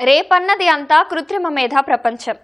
రేపన్నది అంతా కృత్రిమ మేధ ప్రపంచం.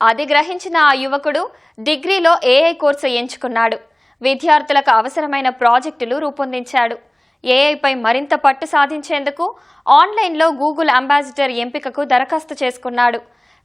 అది గ్రహించిన ఆ యువకుడు డిగ్రీలో ఏఐ కోర్సు ఎంచుకున్నాడు. విద్యార్థులకు అవసరమైన ప్రాజెక్టులు రూపొందించాడు. ఏఐపై మరింత పట్టు సాధించేందుకు ఆన్లైన్లో గూగుల్ అంబాసిడర్ ఎంపికకు దరఖాస్తు చేసుకున్నాడు.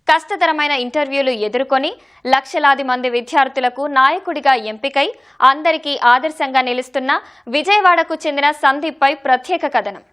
కష్టతరమైన ఇంటర్వ్యూలు ఎదుర్కొని లక్షలాది మంది విద్యార్థులకు నాయకుడిగా ఎంపికై అందరికీ ఆదర్శంగా నిలుస్తున్న విజయవాడకు చెందిన సందీప్పై ప్రత్యేక కథనం.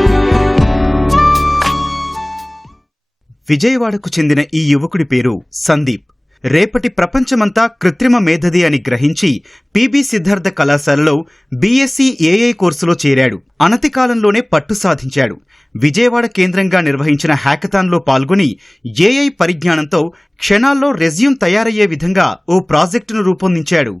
విజయవాడకు చెందిన ఈ యువకుడి పేరు సందీప్. రేపటి ప్రపంచమంతా కృత్రిమ మేధది అని గ్రహించి పీబీ సిద్ధార్థ కళాశాలలో బీఎస్సీ ఏఐ కోర్సులో చేరాడు. అనతి కాలంలోనే పట్టు సాధించాడు. విజయవాడ కేంద్రంగా నిర్వహించిన హ్యాకథాన్లో పాల్గొని ఏఐ పరిజ్ఞానంతో క్షణాల్లో రెజ్యూమ్ తయారయ్యే విధంగా ఓ ప్రాజెక్టును రూపొందించాడు.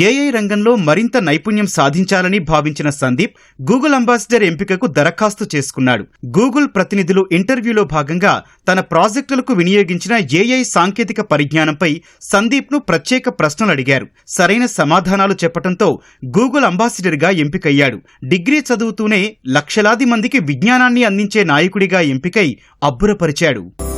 ఏఐ రంగంలో మరింత నైపుణ్యం సాధించాలని భావించిన సందీప్ గూగుల్ అంబాసిడర్ ఎంపికకు దరఖాస్తు చేసుకున్నాడు. గూగుల్ ప్రతినిధులు ఇంటర్వ్యూలో భాగంగా తన ప్రాజెక్టులకు వినియోగించిన ఏఐ సాంకేతిక పరిజ్ఞానంపై సందీప్ను ప్రత్యేక ప్రశ్నలు అడిగారు. సరైన సమాధానాలు చెప్పడంతో గూగుల్ అంబాసిడర్గా ఎంపికయ్యాడు. డిగ్రీ చదువుతూనే లక్షలాది మందికి విజ్ఞానాన్ని అందించే నాయకుడిగా ఎంపికై అబ్బురపరిచాడు.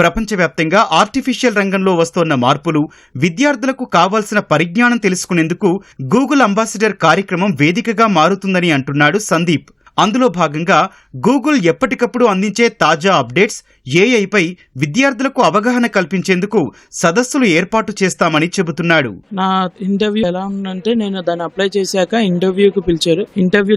ప్రపంచవ్యాప్తంగా ఆర్టిఫిషియల్ రంగంలో వస్తోన్న మార్పులు విద్యార్థులకు కావాల్సిన పరిజ్ఞానం తెలుసుకునేందుకు గూగుల్ అంబాసిడర్ కార్యక్రమం వేదికగా మారుతుందని అంటున్నాడు సందీప్. అందులో భాగంగా గూగుల్ ఎప్పటికప్పుడు అందించే తాజా అప్డేట్స్ ఏఐపై విద్యార్థులకు అవగాహన కల్పించేందుకు సదస్సులు ఏర్పాటు చేస్తామని చెబుతున్నాడు. నా ఇంటర్వ్యూ ఎలా ఉందంటే నేను దాన్ని అప్లై చేశాక ఇంటర్వ్యూకి పిలిచారు. ఇంటర్వ్యూ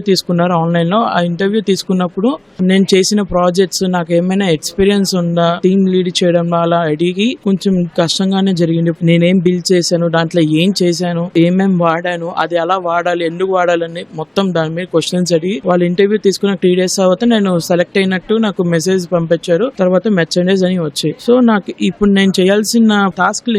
తీసుకున్నారు ఆన్లైన్లో ఆ ఇంటర్వ్యూ తీసుకున్నప్పుడు నేను చేసిన ప్రాజెక్ట్స్ నాకు ఏమైనా ఎక్స్పీరియన్స్ ఉందా టీమ్ లీడ్ చేయడం అలా అడిగి కొంచెం కష్టంగానే జరిగింది. నేనేం బిల్డ్ చేశాను దాంట్లో ఏం చేశాను ఏమేం వాడాను అది ఎలా వాడాలి ఎందుకు వాడాలని మొత్తం దాని మీద క్వశ్చన్స్ అడిగి వాళ్ళ ఇంటర్వ్యూ తీసుకున్న త్రీ డేస్ తర్వాత నేను సెలెక్ట్ అయినట్టు నాకు మెసేజ్ పంపించారు. తర్వాత మెర్చండైజ్ అని వచ్చాయి. సో నాకు ఇప్పుడు నేను చేయాల్సిన టాస్క్లు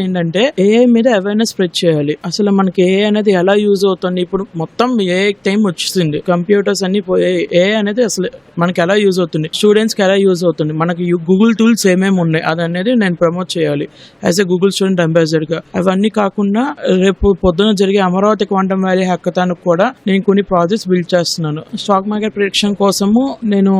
ఏంటంటే ఏఐ మీద అవేర్నెస్ స్ప్రెడ్ చేయాలి. అసలు మనకి ఏఐ అనేది ఎలా యూజ్ అవుతుంది? ఇప్పుడు మొత్తం ఏఐ టైం వచ్చింది కంప్యూటర్స్ అన్ని పోయాయి ఏఐ అనేది అసలు మనకి ఎలా యూజ్ అవుతుంది? స్టూడెంట్స్కి ఎలా యూజ్ అవుతుంది? మనకి గూగుల్ టూల్స్ ఏమేమి ఉన్నాయి? అది అనేది నేను ప్రమోట్ చేయాలి. యాజ్ ఎ గూగుల్ స్టూడెంట్ అంబాసిడర్గా. అవన్నీ కాకుండా రేపు పొద్దున జరిగే అమరావతి క్వాంటమ్ వ్యాలీ హక్కతానికి కూడా నేను కొన్ని ప్రాజెక్ట్స్ బిల్డ్ చేస్తున్నాను. స్టాక్ మార్కెట్ ప్రిడిక్షన్ కోసము నేను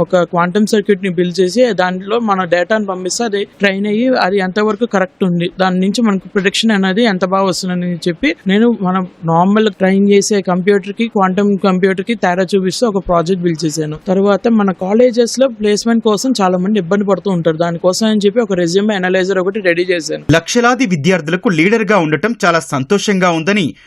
ఒక క్వాంటమ్ సర్క్యూట్ని బిల్డ్ చేసి దాంట్లో మన డేటాను పంపిస్తే అది ట్రైన్ అయ్యి అది ఎంతవరకు కరెక్ట్ ఉంది. దాని నుంచి మనకు ప్రిడిక్షన్ అనేది ఎంత బాగా వస్తుందని చెప్పి నేను మనం నార్మల్ ట్రైన్ చేసే కంప్యూటర్కి క్వాంటమ్ కంప్యూటర్కి తేడా చూపిస్తూ ఒక ప్రాజెక్ట్ బిల్డ్ చేశాను. తర్వాత మన కాలేజెస్లో ప్లేస్మెంట్ కోసం చాలా మంది ఇబ్బంది పడుతూ ఉంటారు. దానికోసం అని చెప్పి ఒక రెజ్యూమ్ అనలైజర్ ఒకటి రెడీ చేశాను. లక్షలాది విద్యార్థులకు లీడర్గా ఉండటం చాలా సంతోషంగా ఉందని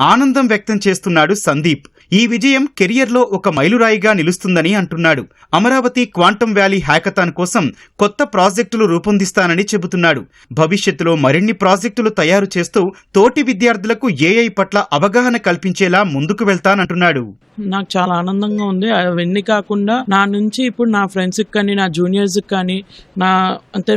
ఆనందం వ్యక్తం చేస్తున్నాడు సందీప్. ఈ విజయం కెరియర్లో ఒక మైలురాయిగా చేస్తుందని అంటున్నాడు. అమరావతి క్వాంటం వ్యాలీ హ్యాకథాన్ కోసం కొత్త ప్రాజెక్టులు రూపొందిస్తానని చెబుతున్నాడు. భవిష్యత్తులో మరిన్ని ప్రాజెక్టులు తయారు చేస్తూ తోటి విద్యార్థులకు ఏఐ పట్ల అవగాహన కల్పించేలా ముందుకు వెళ్తానంటున్నాడు. నాకు చాలా ఆనందంగా ఉంది. అవన్నీ కాకుండా నా నుంచి ఇప్పుడు నా ఫ్రెండ్స్కి కానీ నా జూనియర్స్కి కానీ నా అంటే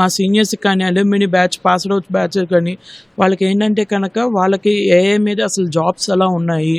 మా సీనియర్స్కి కానీ alumni batch passed out batch కానీ వాళ్ళకి ఏంటంటే కనుక వాళ్ళకి ఏఐ మీద అసలు జాబ్స్ ఎలా ఉన్నాయి.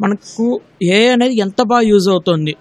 మనకు ఏఐ అనేది ఎంత బాగా యూజ్ అవుతుంది?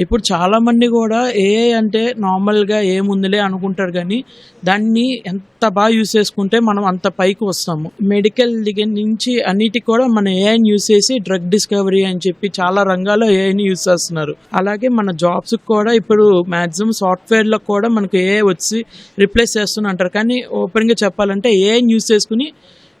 ఇప్పుడు చాలామంది కూడా ఏఐ అంటే నార్మల్గా ఏముందిలే అనుకుంటారు కానీ దాన్ని ఎంత బాగా యూస్ చేసుకుంటే మనం అంత పైకి వస్తాము. మెడికల్ దగ్గర నుంచి అన్నిటికి కూడా మన ఏఐని యూస్ చేసి డ్రగ్ డిస్కవరీ అని చెప్పి చాలా రంగాల్లో ఏఐని యూస్ చేస్తున్నారు. అలాగే మన జాబ్స్కి కూడా ఇప్పుడు మ్యాక్సిమం సాఫ్ట్వేర్లో కూడా మనకు ఏఐ వచ్చి రిప్లేస్ చేస్తున్నా అంటారు కానీ ఓపెన్గా చెప్పాలంటే ఏఐని యూస్ చేసుకుని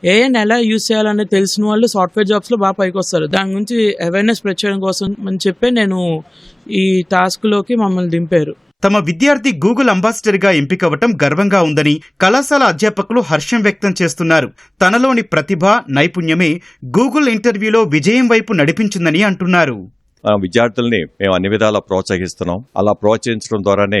ఏఐని ఎలా యూస్ చేయాలనేది తెలిసిన వాళ్ళు సాఫ్ట్వేర్ జాబ్స్లో బాగా పైకి వస్తారు దాని గురించి అవేర్నెస్ స్ప్రెడ్ చేయడం కోసం అని చెప్పి నేను ఈ టాస్క్లోకి మమ్మల్ని దింపారు. తమ విద్యార్థి గూగుల్ అంబాసిడర్గా ఎంపికవటం గర్వంగా ఉందని కళాశాల అధ్యాపకులు హర్షం వ్యక్తం చేస్తున్నారు. తనలోని ప్రతిభ నైపుణ్యమే గూగుల్ ఇంటర్వ్యూలో విజయం వైపు నడిపించిందని అంటున్నారు. విద్యార్థుల్ని మేము అన్ని విధాలా ప్రోత్సహిస్తున్నాం. అలా ప్రోత్సహించడం ద్వారానే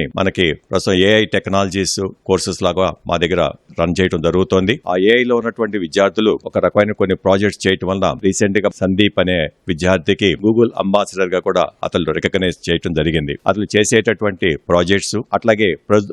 మనకి ప్రస్తుతం ఏఐ టెక్నాలజీస్ కోర్సెస్ లాగా మా దగ్గర రన్ చేయడం జరుగుతోంది. ఆ ఏఐ లో ఉన్నటువంటి విద్యార్థులు ఒక రకమైన కొన్ని ప్రాజెక్ట్స్ చేయటం వల్ల రీసెంట్గా సందీప్ అనే విద్యార్థికి గూగుల్ అంబాసిడర్గా కూడా అతను రికగ్నైజ్ చేయడం జరిగింది. అతను చేసేటటువంటి ప్రాజెక్ట్స్ అట్లాగే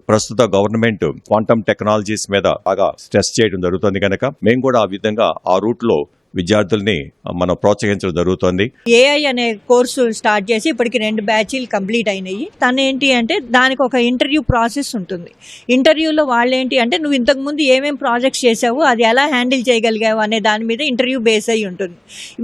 ప్రస్తుత గవర్నమెంట్ క్వాంటమ్ టెక్నాలజీస్ మీద బాగా స్ట్రెస్ చేయడం జరుగుతుంది కనుక మేము కూడా ఆ విధంగా ఆ రూట్లో విద్యార్థుల్ని మనం ప్రోత్సహించడం జరుగుతోంది. ఏఐ అనే కోర్సు స్టార్ట్ చేసి ఇప్పటికి రెండు బ్యాచీలు కంప్లీట్ అయినాయి. తను ఏంటి అంటే దానికి ఒక ఇంటర్వ్యూ ప్రాసెస్ ఉంటుంది. ఇంటర్వ్యూలో వాళ్ళు ఏంటి అంటే నువ్వు ఇంతకు ముందు ప్రాజెక్ట్స్ చేసావు అది ఎలా హ్యాండిల్ చేయగలిగావు అనే దాని మీద ఇంటర్వ్యూ బేస్ అయి ఉంటుంది.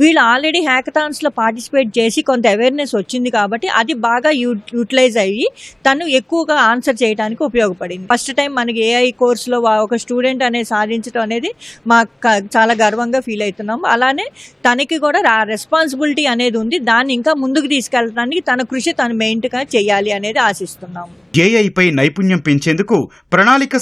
వీళ్ళు ఆల్రెడీ హ్యాకథాన్స్లో పార్టిసిపేట్ చేసి కొంత అవేర్నెస్ వచ్చింది కాబట్టి అది బాగా యూ యూటిలైజ్ అయ్యి తను ఎక్కువగా ఆన్సర్ చేయడానికి ఉపయోగపడింది. ఫస్ట్ టైం మనకి ఏఐ కోర్సులో ఒక స్టూడెంట్ అనేది సాధించడం అనేది మాకు చాలా గర్వంగా ఫీల్ అవుతున్నాం. అవుతున్నాము అలానే తనకి కూడా ఆ రెస్పాన్సిబిలిటీ అనేది ఉంది. దాన్ని ఇంకా ముందుకు తీసుకెళ్ళడానికి తన కృషి తను మెయింట్గా చేయాలి అనేది ఆశిస్తున్నాము. ఏఐపై నైపుణ్యం పెంచేందుకు ప్రణాళిక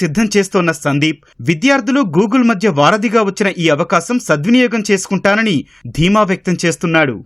సిద్ధం చేస్తోన్న సందీప్ విద్యార్థులు గూగుల్ మధ్య వారధిగా వచ్చిన ఈ అవకాశం సద్వినియోగం చేసుకుంటానని ధీమా వ్యక్తం చేస్తున్నాడు.